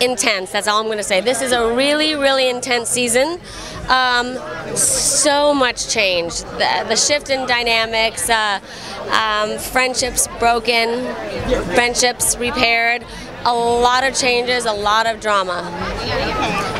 intense. That's all I'm going to say. This is a really, really intense season. Um, so much change. The, the shift in dynamics, uh, um, friendships broken, friendships repaired, a lot of changes, a lot of drama.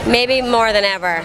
Maybe more than ever.